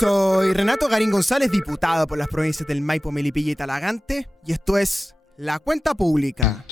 Soy Renato Garín González, diputado por las provincias del Maipo, Melipilla y Talagante, y esto es La Cuenta Pública.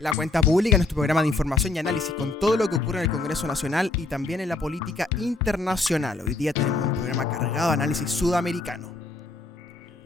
La Cuenta Pública es nuestro programa de información y análisis con todo lo que ocurre en el Congreso Nacional y también en la política internacional. Hoy día tenemos un programa cargado de análisis sudamericano.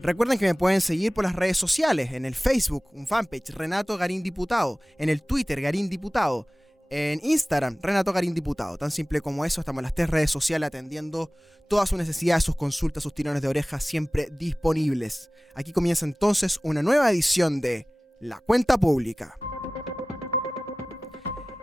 Recuerden que me pueden seguir por las redes sociales, en el Facebook, un fanpage, Renato Garín Diputado, en el Twitter, Garín Diputado, en Instagram, Renato Garín Diputado. Tan simple como eso, estamos en las tres redes sociales atendiendo todas sus necesidades, sus consultas, sus tirones de oreja siempre disponibles. Aquí comienza entonces una nueva edición de La Cuenta Pública.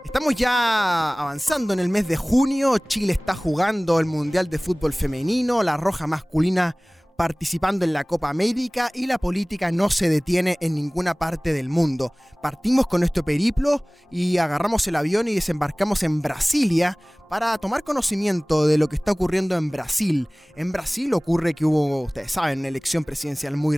Estamos ya avanzando en el mes de junio, Chile está jugando el Mundial de Fútbol Femenino, la Roja Masculina participando en la Copa América y la política no se detiene en ninguna parte del mundo. Partimos con nuestro periplo y agarramos el avión y desembarcamos en Brasilia para tomar conocimiento de lo que está ocurriendo en Brasil. En Brasil ocurre que hubo, ustedes saben, una elección presidencial muy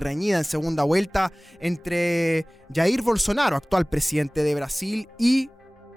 reñida en segunda vuelta entre Jair Bolsonaro, actual presidente de Brasil, y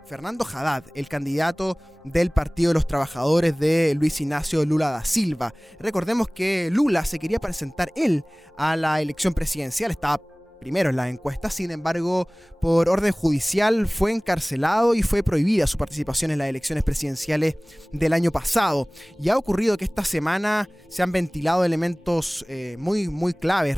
Fernando Haddad, el candidato del Partido de los Trabajadores de Luis Ignacio Lula da Silva. Recordemos que Lula se quería presentar él a la elección presidencial, estaba primero en la encuesta, sin embargo, por orden judicial fue encarcelado y fue prohibida su participación en las elecciones presidenciales del año pasado. Y ha ocurrido que esta semana se han ventilado elementos eh, muy, muy claves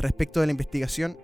respecto de la investigación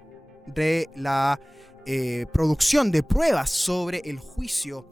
de la eh, producción de pruebas sobre el juicio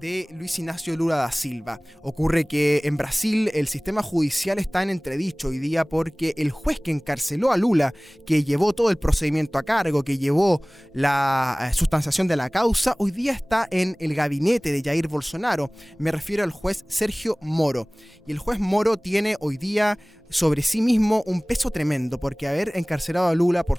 de Luis Ignacio Lula da Silva. Ocurre que en Brasil el sistema judicial está en entredicho hoy día porque el juez que encarceló a Lula, que llevó todo el procedimiento a cargo, que llevó la eh, sustanciación de la causa, hoy día está en el gabinete de Jair Bolsonaro. Me refiero al juez Sergio Moro. Y el juez Moro tiene hoy día sobre sí mismo un peso tremendo, porque haber encarcelado a Lula, por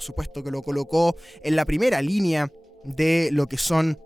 supuesto que lo colocó en la primera línea de lo que son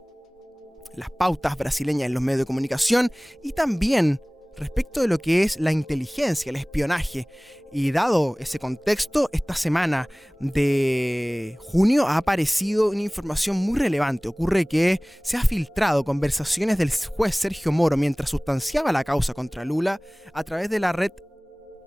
las pautas brasileñas en los medios de comunicación y también respecto de lo que es la inteligencia, el espionaje. Y dado ese contexto, esta semana de junio ha aparecido una información muy relevante. Ocurre que se ha filtrado conversaciones del juez Sergio Moro mientras sustanciaba la causa contra Lula a través de la red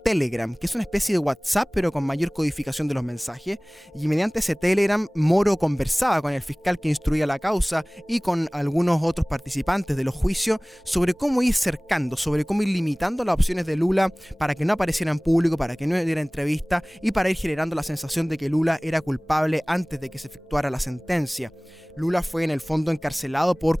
Telegram, que es una especie de WhatsApp pero con mayor codificación de los mensajes. Y mediante ese Telegram, Moro conversaba con el fiscal que instruía la causa y con algunos otros participantes de los juicios sobre cómo ir cercando, sobre cómo ir limitando las opciones de Lula para que no apareciera en público, para que no diera entrevista y para ir generando la sensación de que Lula era culpable antes de que se efectuara la sentencia. Lula fue en el fondo encarcelado por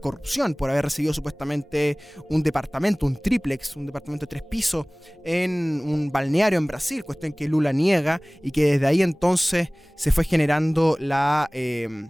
corrupción, por haber recibido supuestamente un departamento, un triplex, un departamento de tres pisos en un balneario en Brasil, cuestión que Lula niega y que desde ahí entonces se fue generando la... Eh,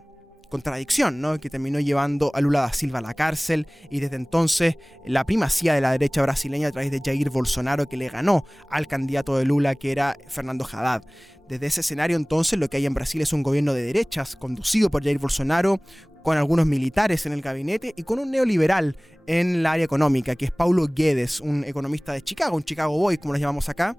contradicción, ¿no? que terminó llevando a Lula da Silva a la cárcel y desde entonces la primacía de la derecha brasileña a través de Jair Bolsonaro que le ganó al candidato de Lula que era Fernando Haddad. Desde ese escenario entonces lo que hay en Brasil es un gobierno de derechas conducido por Jair Bolsonaro con algunos militares en el gabinete y con un neoliberal en la área económica, que es Paulo Guedes, un economista de Chicago, un Chicago Boy, como lo llamamos acá,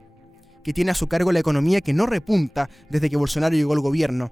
que tiene a su cargo la economía que no repunta desde que Bolsonaro llegó al gobierno.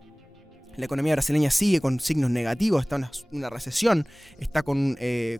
La economía brasileña sigue con signos negativos, está en una, recesión, está con eh,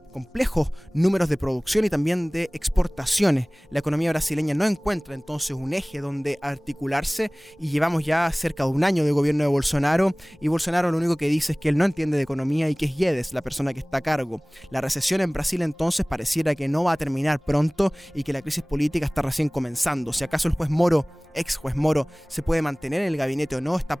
complejos números de producción y también de exportaciones. La economía brasileña no encuentra entonces un eje donde articularse y llevamos ya cerca de un año de gobierno de Bolsonaro y Bolsonaro lo único que dice es que él no entiende de economía y que es Guedes la persona que está a cargo. La recesión en Brasil entonces pareciera que no va a terminar pronto y que la crisis política está recién comenzando. Si acaso el juez Moro, ex juez Moro, se puede mantener en el gabinete o no, está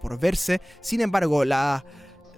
por verse. Sin embargo, la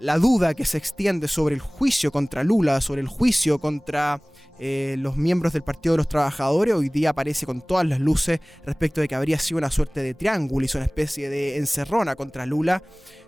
la duda que se extiende sobre el juicio contra Lula, sobre el juicio contra eh, los miembros del Partido de los Trabajadores, hoy día aparece con todas las luces respecto de que habría sido una suerte de triángulo y una especie de encerrona contra Lula,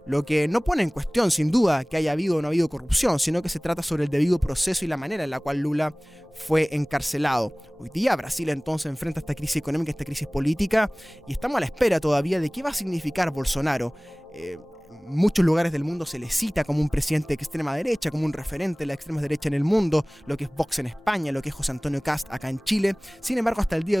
lo que no pone en cuestión sin duda que haya habido o no habido corrupción, sino que se trata sobre el debido proceso y la manera en la cual Lula fue encarcelado. Hoy día Brasil entonces enfrenta esta crisis económica, esta crisis política, y estamos a la espera todavía de qué va a significar Bolsonaro. Eh, muchos lugares del mundo se le cita como un presidente de extrema derecha, como un referente de la extrema derecha en el mundo, lo que es Vox en España, lo que es José Antonio Cast acá en Chile. Sin embargo, hasta el día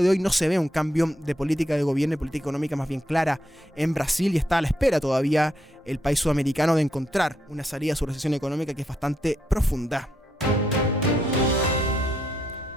de hoy no se ve un cambio de política de gobierno y política económica más bien clara en Brasil y está a la espera todavía el país sudamericano de encontrar una salida a su recesión económica que es bastante profunda.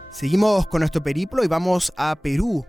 Seguimos con nuestro periplo y vamos a Perú,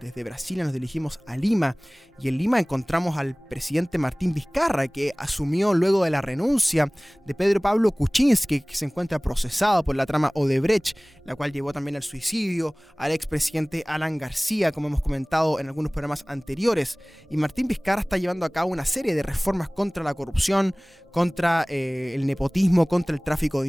desde Brasilia nos dirigimos a Lima y en Lima encontramos al presidente Martín Vizcarra que asumió luego de la renuncia de Pedro Pablo Kuczynski que se encuentra procesado por la trama Odebrecht, la cual llevó también al suicidio al expresidente Alan García, como hemos comentado en algunos programas anteriores. Y Martín Vizcarra está llevando a cabo una serie de reformas contra la corrupción, contra eh, el nepotismo, contra el tráfico de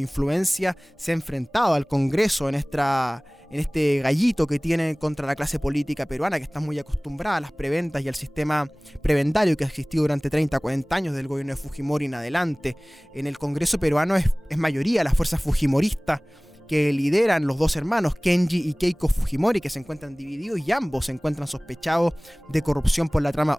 influencia. Se ha enfrentado al Congreso en esta en este gallito que tienen contra la clase política peruana, que está muy acostumbrada a las preventas y al sistema prebendario que ha existido durante 30, 40 años del gobierno de Fujimori en adelante. En el Congreso peruano es mayoría las fuerzas fujimoristas que lideran los dos hermanos, Kenji y Keiko Fujimori, que se encuentran divididos y ambos se encuentran sospechados de corrupción por la trama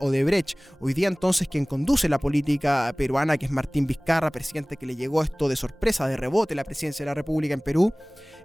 Odebrecht. Hoy día entonces quien conduce la política peruana, que es Martín Vizcarra, presidente que le llegó esto de sorpresa, de rebote, la presidencia de la República en Perú,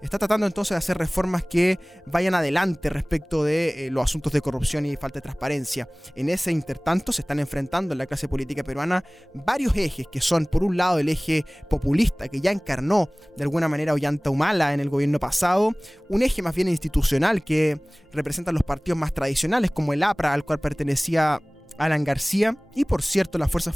está tratando entonces de hacer reformas que vayan adelante respecto de eh, los asuntos de corrupción y falta de transparencia. En ese intertanto se están enfrentando en la clase política peruana varios ejes, que son por un lado el eje populista, que ya encarnó de alguna manera Ollanta Humana, en el gobierno pasado, un eje más bien institucional que representa los partidos más tradicionales como el APRA al cual pertenecía Alan García y por cierto las fuerzas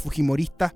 fujimoristas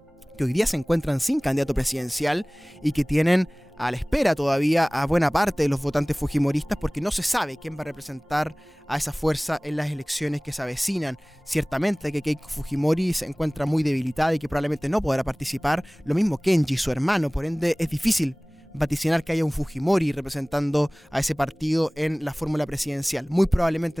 que hoy día se encuentran sin candidato presidencial y que tienen a la espera todavía a buena parte de los votantes fujimoristas porque no se sabe quién va a representar a esa fuerza en las elecciones que se avecinan. Ciertamente que Keiko Fujimori se encuentra muy debilitada y que probablemente no podrá participar, lo mismo Kenji, su hermano, por ende es difícil vaticinar que haya un Fujimori representando a ese partido en la fórmula presidencial. Muy probablemente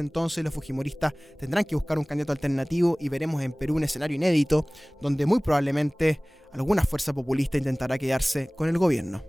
entonces los Fujimoristas tendrán que buscar un candidato alternativo y veremos en Perú un escenario inédito donde muy probablemente alguna fuerza populista intentará quedarse con el gobierno.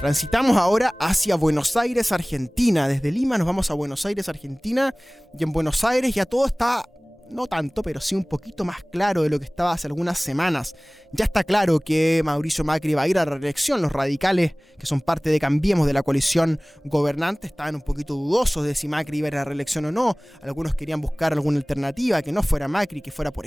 Transitamos ahora hacia Buenos Aires, Argentina. Desde Lima nos vamos a Buenos Aires, Argentina. Y en Buenos Aires ya todo está no tanto, pero sí un poquito más claro de lo que estaba hace algunas semanas. Ya está claro que Mauricio Macri va a ir a la reelección. Los radicales, que son parte de Cambiemos de la coalición gobernante, estaban un poquito dudosos de si Macri iba a ir a reelección o no. Algunos querían buscar alguna alternativa que no fuera Macri, que fuera, por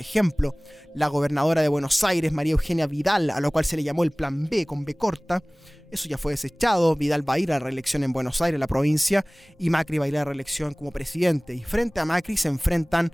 ejemplo, la gobernadora de Buenos Aires, María Eugenia Vidal, a lo cual se le llamó el Plan B con B corta. Eso ya fue desechado. Vidal va a ir a reelección en Buenos Aires, la provincia, y Macri va a ir a la reelección como presidente. Y frente a Macri se enfrentan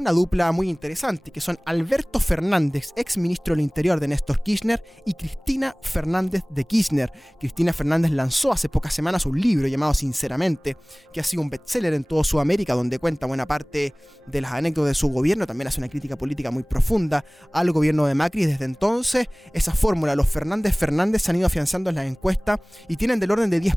una dupla muy interesante, que son Alberto Fernández, ex ministro del Interior de Néstor Kirchner, y Cristina Fernández de Kirchner. Cristina Fernández lanzó hace pocas semanas un libro llamado Sinceramente, que ha sido un bestseller en toda Sudamérica, donde cuenta buena parte de las anécdotas de su gobierno, también hace una crítica política muy profunda al gobierno de Macri. Desde entonces, esa fórmula, los Fernández Fernández se han ido afianzando en la encuesta y tienen del orden de 10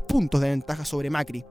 puntos de ventaja sobre Macri.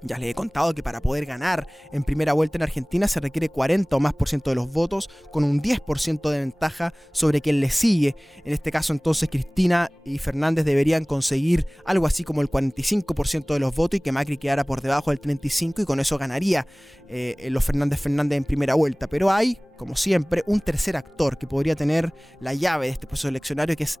Ya les he contado que para poder ganar en primera vuelta en Argentina se requiere 40 o más por ciento de los votos, con un 10% de ventaja sobre quien le sigue. En este caso entonces Cristina y Fernández deberían conseguir algo así como el 45% de los votos y que Macri quedara por debajo del 35% y con eso ganaría eh, los Fernández Fernández en primera vuelta. Pero hay, como siempre, un tercer actor que podría tener la llave de este proceso eleccionario que es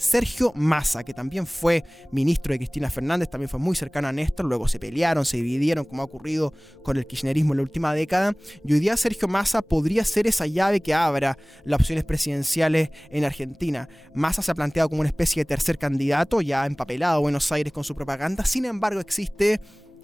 Sergio Massa, que también fue ministro de Cristina Fernández, también fue muy cercano a Néstor, luego se pelearon, se dividieron, como ha ocurrido con el kirchnerismo en la última década, y hoy día Sergio Massa podría ser esa llave que abra las opciones presidenciales en Argentina. Massa se ha planteado como una especie de tercer candidato, ya empapelado a Buenos Aires con su propaganda, sin embargo existe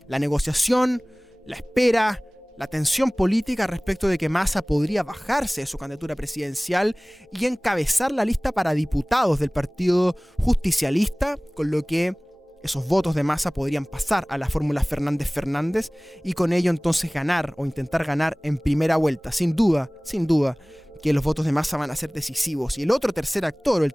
la negociación, la espera, la tensión política respecto de que Massa podría bajarse de su candidatura presidencial y encabezar la lista para diputados del Partido Justicialista, con lo que esos votos de Massa podrían pasar a la fórmula Fernández-Fernández y con ello entonces ganar o intentar ganar en primera vuelta. Sin duda, sin duda que los votos de Massa van a ser decisivos. Y el otro tercer actor o el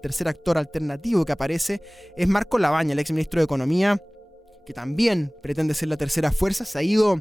tercer actor alternativo que aparece es Marco Labaña, el ex ministro de Economía, que también pretende ser la tercera fuerza, se ha ido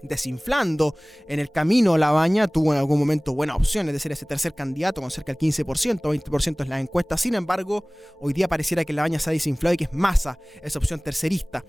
desinflando en el camino la baña, tuvo en algún momento buenas opciones de ser ese tercer candidato con cerca del 15%, 20% en las encuestas. Sin embargo, hoy día pareciera que la baña se ha desinflado y que es masa esa opción tercerista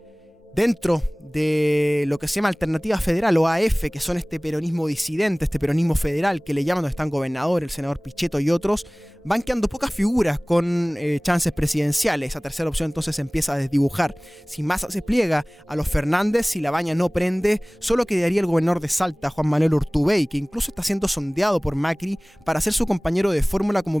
dentro de lo que se llama Alternativa Federal o AF, que son este peronismo disidente, este peronismo federal que le llaman donde están gobernador, el senador Pichetto y otros, van quedando pocas figuras con eh, chances presidenciales. Esa tercera opción entonces se empieza a desdibujar. Si Massa se pliega a los Fernández, si la baña no prende, solo quedaría el gobernador de Salta, Juan Manuel Urtubey, que incluso está siendo sondeado por Macri para ser su compañero de fórmula como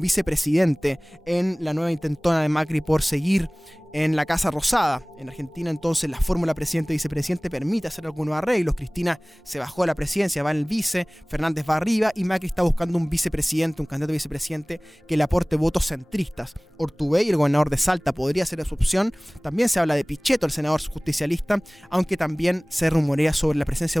vicepresidente en la nueva intentona de Macri por seguir en la Casa Rosada. En Argentina entonces la fórmula presidente-vicepresidente permite hacer algunos arreglos. Cristina se bajó a la presidencia, va en el vice, Fernández va arriba y Macri está buscando un vicepresidente, un candidato vicepresidente que le aporte votos centristas. Ortubey, el gobernador de Salta, podría ser su opción. También se habla de Pichetto, el senador justicialista, aunque también se rumorea sobre la presencia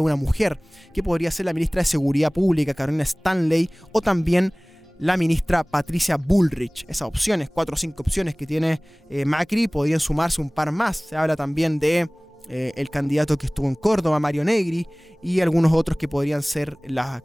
de una mujer, que podría ser la ministra de Seguridad Pública, Carolina Stanley, o también la ministra Patricia Bullrich. Esas opciones, cuatro o cinco opciones que tiene eh, Macri, podrían sumarse un par más. Se habla también de eh, el candidato que estuvo en Córdoba, Mario Negri, y algunos otros que podrían ser la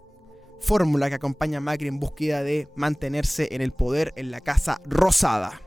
fórmula que acompaña a Macri en búsqueda de mantenerse en el poder en la Casa Rosada.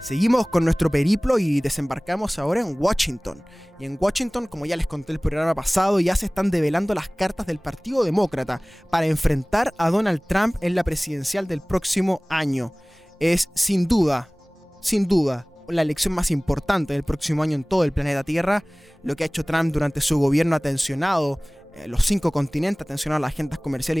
Seguimos con nuestro periplo y desembarcamos ahora en Washington. Y en Washington, como ya les conté el programa pasado, ya se están develando las cartas del Partido Demócrata para enfrentar a Donald Trump en la presidencial del próximo año. Es sin duda, sin duda, la elección más importante del próximo año en todo el planeta Tierra. Lo que ha hecho Trump durante su gobierno ha tensionado eh, los cinco continentes, ha tensionado las agendas comerciales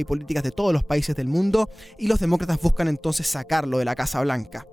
y políticas de todos los países del mundo y los demócratas buscan entonces sacarlo de la Casa Blanca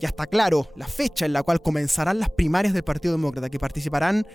ya está claro la fecha en la cual comenzarán las primarias del Partido Demócrata, que participarán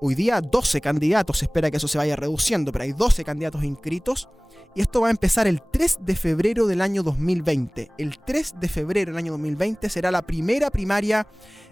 hoy día 12 candidatos, se espera que eso se vaya reduciendo, pero hay 12 candidatos inscritos. Y esto va a empezar el 3 de febrero del año 2020. El 3 de febrero del año 2020 será la primera primaria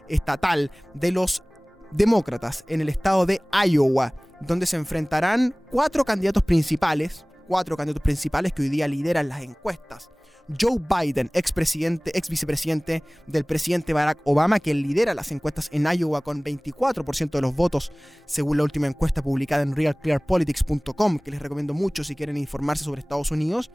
estatal de los demócratas en el estado de Iowa, donde se enfrentarán cuatro candidatos principales, cuatro candidatos principales que hoy día lideran las encuestas. Joe Biden, expresidente, ex vicepresidente del presidente Barack Obama, que lidera las encuestas en Iowa con 24% de los votos, según la última encuesta publicada en realclearpolitics.com, que les recomiendo mucho si quieren informarse sobre Estados Unidos.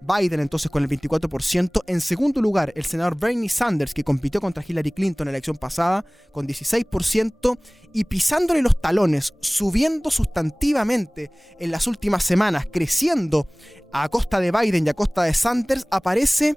Biden entonces con el 24%. En segundo lugar, el senador Bernie Sanders, que compitió contra Hillary Clinton en la elección pasada, con 16%, y pisándole los talones, subiendo sustantivamente en las últimas semanas, creciendo a costa de Biden y a costa de Sanders, aparece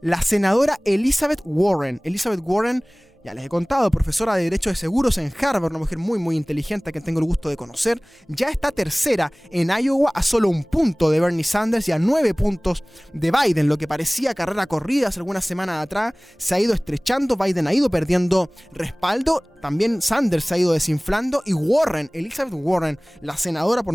la senadora Elizabeth Warren. Elizabeth Warren ya les he contado, profesora de Derecho de Seguros en Harvard, una mujer muy muy inteligente que tengo el gusto de conocer, ya está tercera en Iowa a solo un punto de Bernie Sanders y a nueve puntos de Biden. Lo que parecía carrera corrida hace algunas semanas atrás se ha ido estrechando, Biden ha ido perdiendo respaldo, también Sanders se ha ido desinflando y Warren, Elizabeth Warren, la senadora por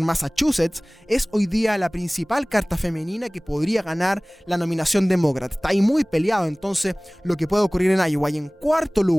Massachusetts, es hoy día la principal carta femenina que podría ganar la nominación demócrata. Está ahí muy peleado entonces lo que puede ocurrir en Iowa. Y en cuarto lugar,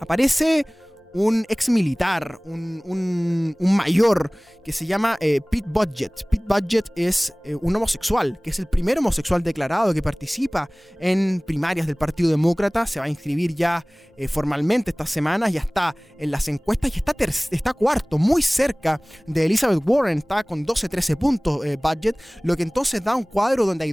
aparece un ex militar, un, mayor que se llama eh, Pete Budget. Pete Budget es eh, un homosexual, que es el primer homosexual declarado que participa en primarias del Partido Demócrata. Se va a inscribir ya eh, formalmente estas semanas, ya está en las encuestas y está, está cuarto, muy cerca de Elizabeth Warren, está con 12-13 puntos Budget, lo que entonces da un cuadro donde hay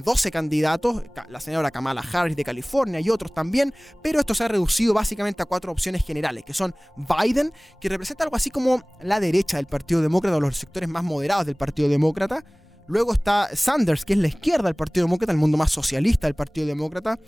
12 candidatos, la señora Kamala Harris de California y otros también, pero esto se ha reducido básicamente a cuatro opciones generales, que son Biden, que representa algo así como la derecha del Partido Demócrata o los sectores más moderados del Partido Demócrata. Luego está Sanders, que es la izquierda del Partido Demócrata, el mundo más socialista del Partido Demócrata.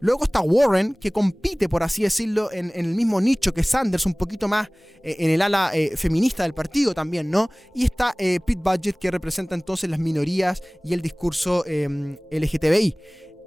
Luego está Warren, que compite, por así decirlo, en, el mismo nicho que Sanders, un poquito más eh, en el ala eh, feminista del partido también, ¿no? Y está eh, Pete Budget, que representa entonces las minorías y el discurso LGTBI.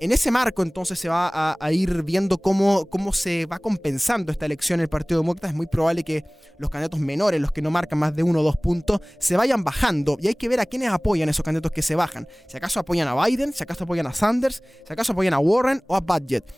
En ese marco entonces se va a, ir viendo cómo, cómo, se va compensando esta elección en el Partido Demócrata. Es muy probable que los candidatos menores, los que no marcan más de uno o dos puntos, se vayan bajando. Y hay que ver a quiénes apoyan esos candidatos que se bajan. Si acaso apoyan a Biden, si acaso apoyan a Sanders, si acaso apoyan a Warren o a Budget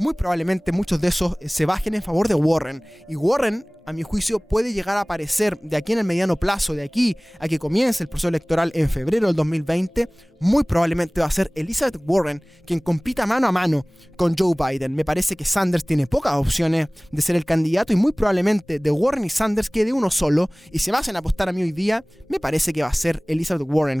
muy probablemente muchos de esos eh, se bajen en favor de Warren. Y Warren, a mi juicio, puede llegar a aparecer de aquí en el mediano plazo, de aquí a que comience el proceso electoral en febrero del 2020, muy probablemente va a ser Elizabeth Warren quien compita mano a mano con Joe Biden. Me parece que Sanders tiene pocas opciones de ser el candidato y muy probablemente de Warren y Sanders quede uno solo. Y si vas a apostar a mí hoy día, me parece que va a ser Elizabeth Warren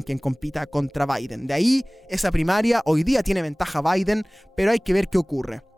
quien compita contra Biden. De ahí, esa primaria hoy día tiene ventaja Biden, pero hay que ver qué ocurre.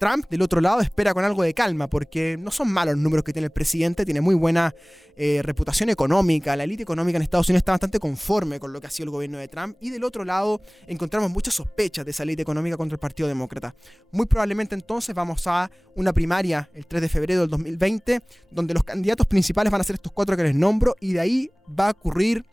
Trump, del otro lado, espera con algo de calma, porque no son malos los números que tiene el presidente, tiene muy buena eh, reputación económica, la élite económica en Estados Unidos está bastante conforme con lo que ha sido el gobierno de Trump, y del otro lado encontramos muchas sospechas de esa élite económica contra el Partido Demócrata. Muy probablemente entonces vamos a una primaria el 3 de febrero del 2020, donde los candidatos principales van a ser estos cuatro que les nombro, y de ahí va a ocurrir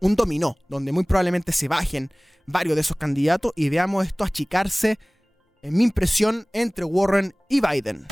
un dominó, donde muy probablemente se bajen varios de esos candidatos y veamos esto achicarse en mi impresión, entre Warren y Biden.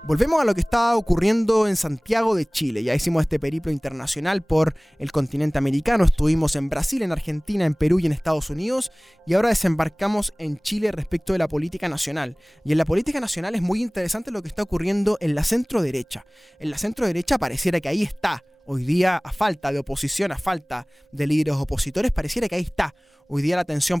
Volvemos a lo que está ocurriendo en Santiago de Chile. Ya hicimos este periplo internacional por el continente americano. Estuvimos en Brasil, en Argentina, en Perú y en Estados Unidos. Y ahora desembarcamos en Chile respecto de la política nacional. Y en la política nacional es muy interesante lo que está ocurriendo en la centro derecha. En la centro derecha pareciera que ahí está. Hoy día, a falta de oposición, a falta de líderes opositores, pareciera que ahí está hoy día la tensión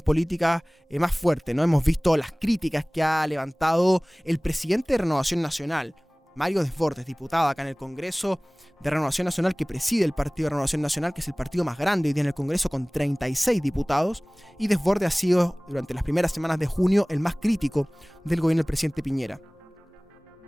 política es más fuerte. ¿no? Hemos visto las críticas que ha levantado el presidente de Renovación Nacional, Mario Desbordes, diputado acá en el Congreso de Renovación Nacional, que preside el Partido de Renovación Nacional, que es el partido más grande hoy día en el Congreso, con 36 diputados. Y Desbordes ha sido, durante las primeras semanas de junio, el más crítico del gobierno del presidente Piñera.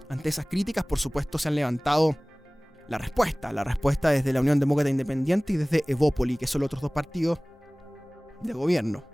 Ante esas críticas, por supuesto, se han levantado la respuesta. La respuesta desde la Unión Demócrata Independiente y desde Evópoli, que son los otros dos partidos de gobierno.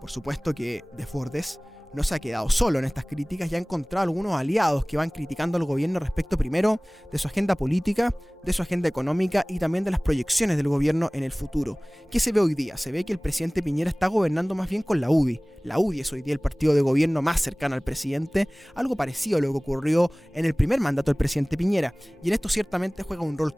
Por supuesto que Desbordes no se ha quedado solo en estas críticas y ha encontrado algunos aliados que van criticando al gobierno respecto primero de su agenda política, de su agenda económica y también de las proyecciones del gobierno en el futuro. ¿Qué se ve hoy día? Se ve que el presidente Piñera está gobernando más bien con la UDI. La UDI es hoy día el partido de gobierno más cercano al presidente, algo parecido a lo que ocurrió en el primer mandato del presidente Piñera. Y en esto ciertamente juega un rol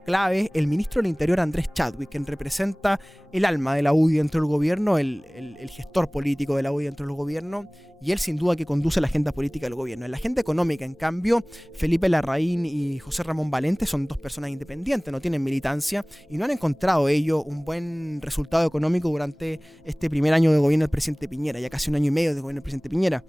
clave el ministro del Interior Andrés Chadwick, quien representa el alma de la UDI dentro del gobierno, el, el gestor político de la UDI dentro del gobierno, y él sin duda que conduce la agenda política del gobierno. En la agenda económica, en cambio, Felipe Larraín y José Ramón Valente son dos personas independientes, no tienen militancia y no han encontrado ellos un buen resultado económico durante este primer año de gobierno del presidente Piñera, ya casi un año y medio de gobierno del presidente Piñera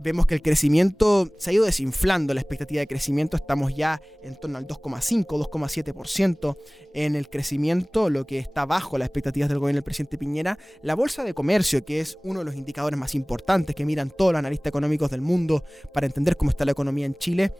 vemos que el crecimiento se ha ido desinflando, la expectativa de crecimiento, estamos ya en torno al 2,5, 2,7% en el crecimiento, lo que está bajo las expectativas del gobierno del presidente Piñera. La bolsa de comercio, que es uno de los indicadores más importantes que miran todos los analistas económicos del mundo para entender cómo está la economía en Chile,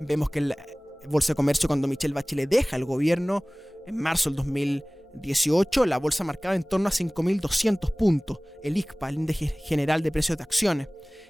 vemos que la bolsa de comercio cuando Michelle Bachelet deja el gobierno en marzo del 2018, la bolsa marcaba en torno a 5.200 puntos, el ICPA, el índice general de precios de acciones.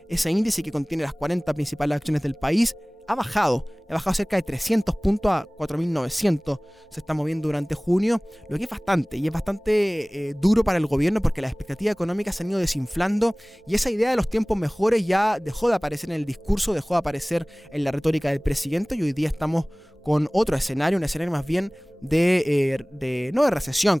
Ese índice que contiene las 40 principales acciones del país ha bajado, ha bajado cerca de 300 puntos a 4.900, se está moviendo durante junio, lo que es bastante, y es bastante eh, duro para el gobierno porque las expectativas económicas se han ido desinflando y esa idea de los tiempos mejores ya dejó de aparecer en el discurso, dejó de aparecer en la retórica del presidente y hoy día estamos con otro escenario, un escenario más bien de, eh, no de recesión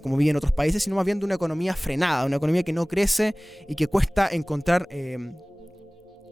como viven otros países, sino más bien de una economía frenada, una economía que no crece y que cuesta encontrar... Eh,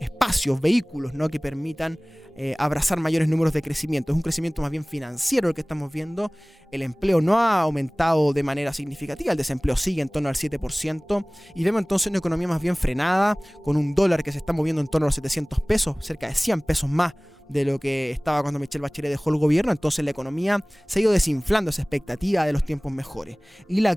espacios, vehículos, ¿no? que permitan eh, abrazar mayores números de crecimiento. Es un crecimiento más bien financiero el que estamos viendo. El empleo no ha aumentado de manera significativa, el desempleo sigue en torno al 7% y vemos entonces una economía más bien frenada, con un dólar que se está moviendo en torno a los 700 pesos, cerca de 100 pesos más de lo que estaba cuando Michelle Bachelet dejó el gobierno, entonces la economía se ha ido desinflando esa expectativa de los tiempos mejores. Y la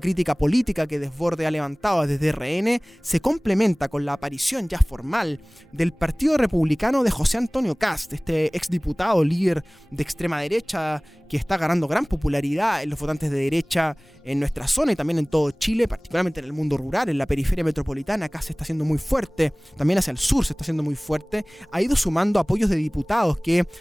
crítica política que Desborde ha levantado desde RN se complementa con la aparición ya formal del Partido Republicano de José Antonio Cast, este exdiputado líder de extrema derecha que está ganando gran popularidad en los votantes de derecha en nuestra zona y también en todo Chile, particularmente en el mundo rural, en la periferia metropolitana, acá se está haciendo muy fuerte, también hacia el sur se está haciendo muy fuerte, ha ido sumando apoyos de diputados que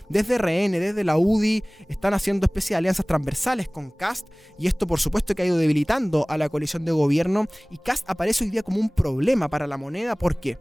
desde RN, desde la UDI, están haciendo especie de alianzas transversales con CAST y esto por supuesto que ha ido debilitando a la coalición de gobierno y CAST aparece hoy día como un problema para la moneda porque,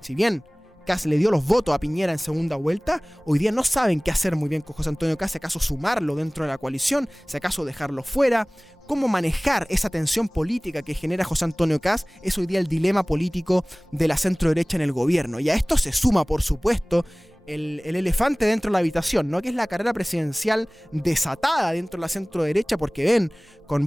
si bien Cas le dio los votos a Piñera en segunda vuelta, hoy día no saben qué hacer muy bien con José Antonio Cas, si acaso sumarlo dentro de la coalición, si acaso dejarlo fuera, cómo manejar esa tensión política que genera José Antonio Cas es hoy día el dilema político de la centro derecha en el gobierno. Y a esto se suma, por supuesto, el, elefante dentro de la habitación, ¿no? Que es la carrera presidencial desatada dentro de la centro derecha porque ven con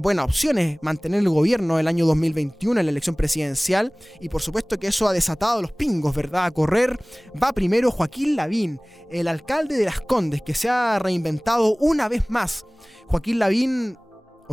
buenas opciones mantener el gobierno el año 2021 en la elección presidencial y por supuesto que eso ha desatado los pingos, ¿verdad? A correr va primero Joaquín Lavín, el alcalde de Las Condes, que se ha reinventado una vez más. Joaquín Lavín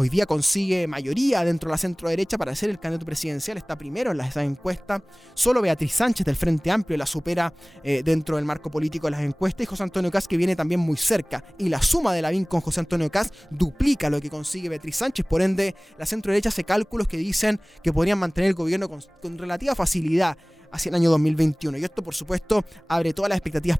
Hoy día consigue mayoría dentro de la centro derecha para ser el candidato presidencial, está primero en las encuestas. Solo Beatriz Sánchez del Frente Amplio la supera eh, dentro del marco político de las encuestas y José Antonio Caz que viene también muy cerca. Y la suma de Lavín con José Antonio Caz duplica lo que consigue Beatriz Sánchez. Por ende, la centro derecha hace cálculos que dicen que podrían mantener el gobierno con, con relativa facilidad hacia el año 2021. Y esto, por supuesto, abre todas las expectativas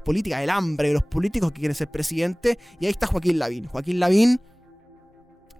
políticas, el hambre de los políticos que quieren ser presidente. Y ahí está Joaquín Lavín. Joaquín Lavín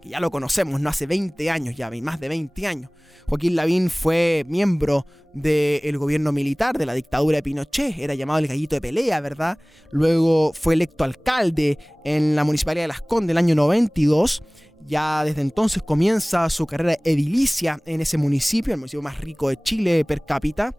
que ya lo conocemos, no hace 20 años ya, más de 20 años. Joaquín Lavín fue miembro del gobierno militar, de la dictadura de Pinochet, era llamado el gallito de pelea, ¿verdad? Luego fue electo alcalde en la Municipalidad de Las Condes el año 92. Ya desde entonces comienza su carrera edilicia en ese municipio, el municipio más rico de Chile per cápita.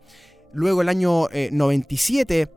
Luego el año 97 eh,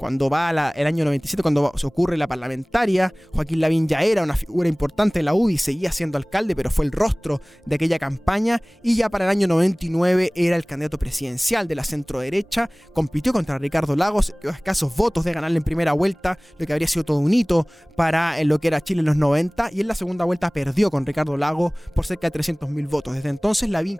cuando va el año 97, cuando se ocurre la parlamentaria, Joaquín Lavín ya era una figura importante en la UDI, seguía siendo alcalde, pero fue el rostro de aquella campaña, y ya para el año 99 era el candidato presidencial de la centro derecha, compitió contra Ricardo Lagos, quedó escasos votos de ganarle en primera vuelta, lo que habría sido todo un hito para lo que era Chile en los 90, y en la segunda vuelta perdió con Ricardo Lagos por cerca de 300.000 votos. Desde entonces Lavín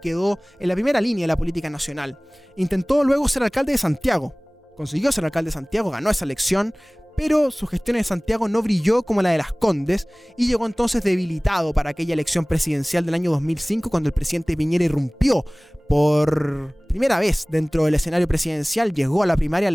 quedó en la primera línea de la política nacional. Intentó luego ser alcalde de Santiago, consiguió ser alcalde de Santiago, ganó esa elección, pero su gestión en Santiago no brilló como la de las Condes y llegó entonces debilitado para aquella elección presidencial del año 2005 cuando el presidente Piñera irrumpió por primera vez dentro del escenario presidencial, llegó a la primaria,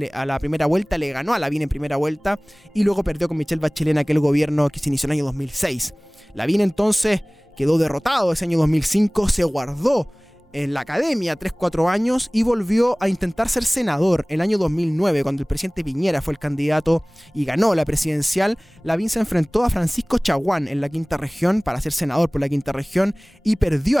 a la primera vuelta, le ganó a Lavín en primera vuelta y luego perdió con Michelle Bachelet en aquel gobierno que se inició en el año 2006. Lavín entonces quedó derrotado ese año 2005, se guardó en la academia 3-4 años y volvió a intentar ser senador el año 2009, cuando el presidente Piñera fue el candidato y ganó la presidencial. Lavín se enfrentó a Francisco Chaguán en la quinta región para ser senador por la quinta región y perdió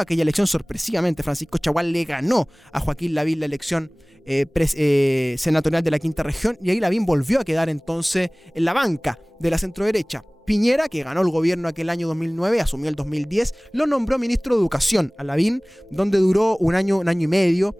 aquella elección sorpresivamente. Francisco Chaguán le ganó a Joaquín Lavín la elección eh, eh, senatorial de la quinta región y ahí Lavín volvió a quedar entonces en la banca de la centroderecha. Piñera, que ganó el gobierno aquel año 2009, asumió el 2010, lo nombró ministro de Educación a Lavín, donde duró un año, un año y medio.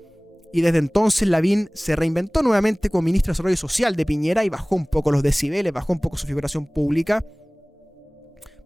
Y desde entonces Lavín se reinventó nuevamente como ministro de Desarrollo Social de Piñera y bajó un poco los decibeles, bajó un poco su figuración pública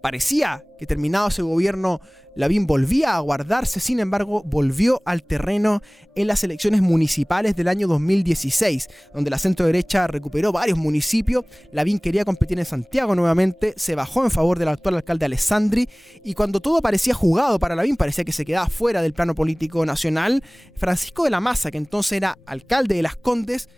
parecía que terminado ese gobierno, Lavín volvía a guardarse, sin embargo, volvió al terreno en las elecciones municipales del año 2016, donde la centro derecha recuperó varios municipios. Lavín quería competir en Santiago nuevamente, se bajó en favor del actual alcalde Alessandri, y cuando todo parecía jugado para Lavín, parecía que se quedaba fuera del plano político nacional, Francisco de la Maza, que entonces era alcalde de Las Condes,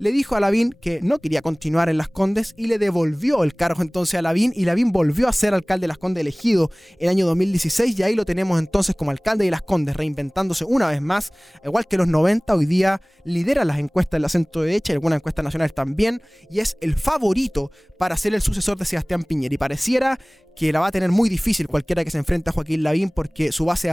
le dijo a Lavín que no quería continuar en Las Condes y le devolvió el cargo entonces a Lavín y Lavín volvió a ser alcalde de Las Condes elegido el año 2016 y ahí lo tenemos entonces como alcalde de Las Condes, reinventándose una vez más, igual que los 90, hoy día lidera las encuestas de la centro derecha y algunas encuestas nacionales también y es el favorito para ser el sucesor de Sebastián Piñera. Y pareciera que la va a tener muy difícil cualquiera que se enfrente a Joaquín Lavín porque su base de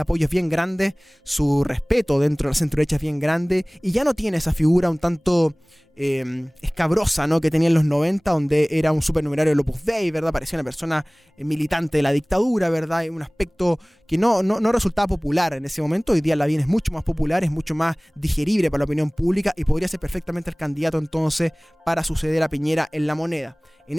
apoyo es bien grande, su respeto dentro de la centro derecha es bien grande y ya no tiene esa figura un tanto Em, escabrosa ¿no? que tenía en los 90, donde era un supernumerario del Opus Dei, ¿verdad? Parecía una persona eh, militante de la dictadura, ¿verdad? Un aspecto que no, no, resultaba popular en ese momento. Hoy día la bien es mucho más popular, es mucho más digerible para la opinión pública y podría ser perfectamente el candidato entonces para suceder a Piñera en la moneda. En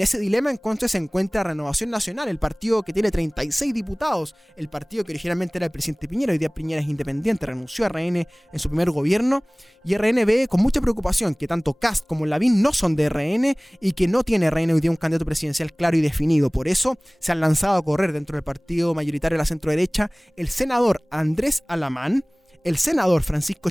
ese dilema entonces se encuentra Renovación Nacional, el partido que tiene 36 diputados, el partido que originalmente era el presidente Piñera, hoy día Piñera es independiente, renunció a RN en su primer gobierno y RN ve con mucha preocupación que tanto Cast como Lavín no son de RN y que no tiene RN hoy día un candidato presidencial claro y definido. Por eso se han lanzado a correr dentro del partido mayoritario de la centro derecha el senador Andrés Alamán, el senador Francisco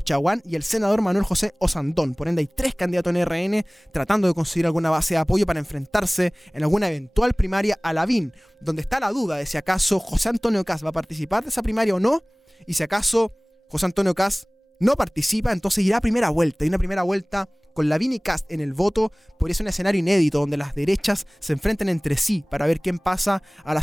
Chaguán y el senador Manuel José Osandón. Por ende, hay tres candidatos en RN tratando de conseguir alguna base de apoyo para enfrentarse en alguna eventual primaria a Lavín, donde está la duda de si acaso José Antonio Cas va a participar de esa primaria o no, y si acaso José Antonio Cas no participa, entonces irá a primera vuelta. Y una primera vuelta con Lavín y Cast en el voto, podría ser un escenario inédito donde las derechas se enfrenten entre sí para ver quién pasa a la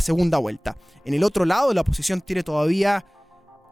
segunda vuelta. En el otro lado, la oposición tiene todavía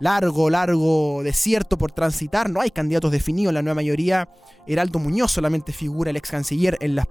largo, largo desierto por transitar. No hay candidatos definidos. La nueva mayoría, Heraldo Muñoz solamente figura el ex canciller en las,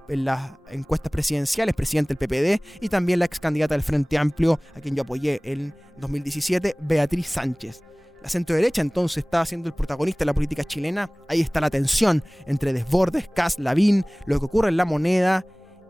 encuestas presidenciales, presidente del PPD, y también la ex candidata del Frente Amplio, a quien yo apoyé en 2017, Beatriz Sánchez. La centro derecha entonces está siendo el protagonista de la política chilena. Ahí está la tensión entre Desbordes, Kass, Lavín, lo que ocurre en la moneda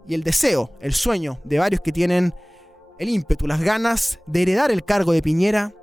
y el deseo, el sueño de varios que tienen el ímpetu, las ganas de heredar el cargo de Piñera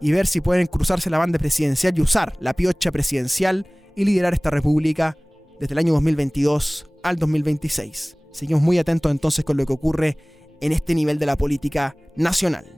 y ver si pueden cruzarse la banda presidencial y usar la piocha presidencial y liderar esta república desde el año 2022 al 2026. Seguimos muy atentos entonces con lo que ocurre en este nivel de la política nacional.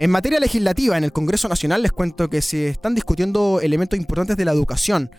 En materia legislativa, en el Congreso Nacional les cuento que se están discutiendo elementos importantes de la educación.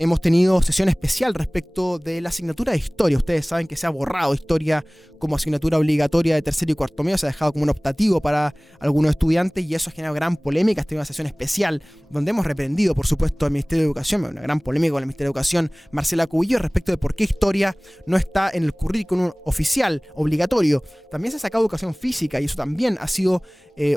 Hemos tenido sesión especial respecto de la asignatura de historia. Ustedes saben que se ha borrado historia como asignatura obligatoria de tercer y cuarto medio, se ha dejado como un optativo para algunos estudiantes y eso ha generado gran polémica. Esta es una sesión especial donde hemos reprendido, por supuesto, al Ministerio de Educación, una gran polémica con el Ministerio de Educación, Marcela Cubillo, respecto de por qué historia no está en el currículum oficial, obligatorio. También se ha sacado educación física y eso también ha sido eh,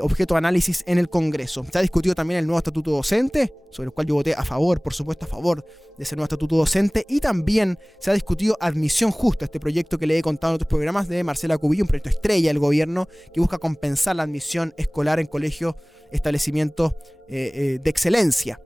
objeto de análisis en el Congreso. Se ha discutido también el nuevo estatuto docente, sobre el cual yo voté a favor, por supuesto, a favor de ese nuevo estatuto docente, y también se ha discutido admisión justa, este proyecto que le he contado en otros programas de Marcela Cubillo, un proyecto estrella del gobierno que busca compensar la admisión escolar en colegios, establecimientos eh, eh, de excelencia.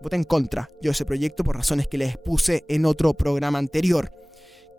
Voté en contra yo ese proyecto por razones que les expuse en otro programa anterior.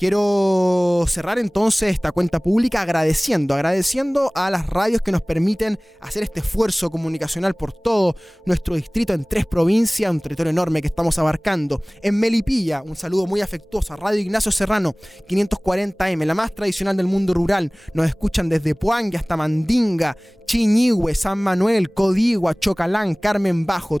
Quiero cerrar entonces esta cuenta pública agradeciendo, agradeciendo a las radios que nos permiten hacer este esfuerzo comunicacional por todo nuestro distrito en tres provincias, un territorio enorme que estamos abarcando. En Melipilla, un saludo muy afectuoso a Radio Ignacio Serrano, 540M, la más tradicional del mundo rural. Nos escuchan desde Puangue hasta Mandinga, Chiñihue, San Manuel, Codigua, Chocalán, Carmen Bajo,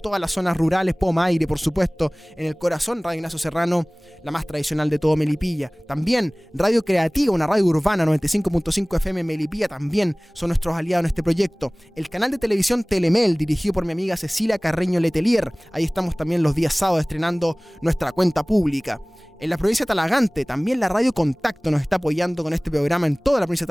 todas las zonas rurales, Pomaire, por supuesto, en el corazón, Radio Ignacio Serrano, la más tradicional de todo Melipilla. También Radio Creativa, una radio urbana 95.5 FM Melipilla, también son nuestros aliados en este proyecto. El canal de televisión Telemel, dirigido por mi amiga Cecilia Carreño Letelier. Ahí estamos también los días sábados estrenando nuestra cuenta pública. En la provincia de Talagante, también la radio Contacto nos está apoyando con este programa en toda la provincia de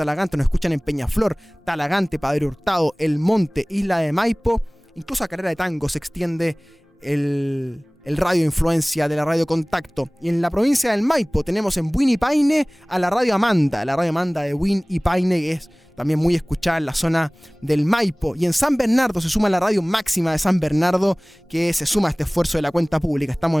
Talagante. Nos escuchan en Peñaflor, Talagante, Padre Hurtado, El Monte, Isla de Maipo. Incluso a Carrera de Tango se extiende el, radio influencia de la radio Contacto. Y en la provincia del Maipo tenemos en Win Paine a la radio Amanda, la radio Amanda de Win y Paine, es también muy escuchada en la zona del Maipo. Y en San Bernardo se suma la radio máxima de San Bernardo, que se suma a este esfuerzo de la cuenta pública. Estamos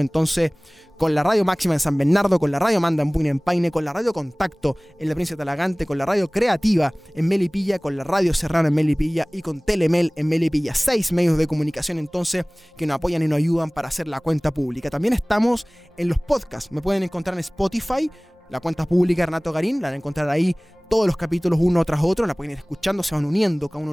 entonces con la radio máxima en San Bernardo, con la radio Amanda en Buin Paine, con la radio Contacto en la Provincia de Talagante, con la radio Creativa en Melipilla, con la radio Serrano en Melipilla y con Telemel en Melipilla. Seis medios de comunicación entonces que nos apoyan y nos ayudan para hacer la cuenta pública. También estamos en los podcasts. Me pueden encontrar en Spotify la cuenta pública Renato Garín, la van a encontrar ahí todos los capítulos uno tras otro, la pueden ir escuchando, se van uniendo cada uno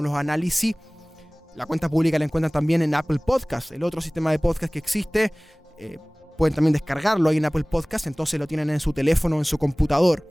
de los análisis. La cuenta pública la encuentran también en Apple Podcast, el otro sistema de podcast que existe. Eh, pueden también descargarlo ahí en Apple Podcast, entonces lo tienen en su teléfono o en su computador.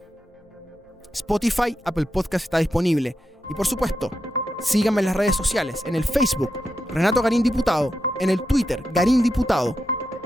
Spotify, Apple Podcast está disponible. Y por supuesto, síganme en las redes sociales, en el Facebook, Renato Garín Diputado, en el Twitter, Garín Diputado,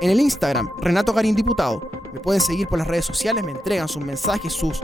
en el Instagram, Renato Garín Diputado. Me pueden seguir por las redes sociales, me entregan sus mensajes, sus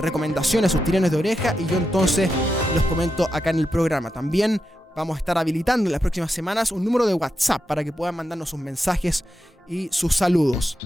recomendaciones, sus tirones de oreja y yo entonces los comento acá en el programa. También vamos a estar habilitando en las próximas semanas un número de WhatsApp para que puedan mandarnos sus mensajes y sus saludos.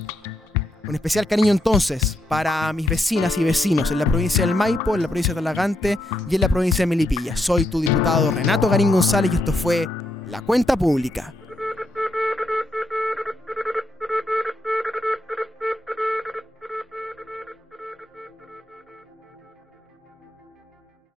Un especial cariño entonces para mis vecinas y vecinos en la provincia del Maipo, en la provincia de Talagante y en la provincia de Melipilla. Soy tu diputado Renato Garín González y esto fue La Cuenta Pública.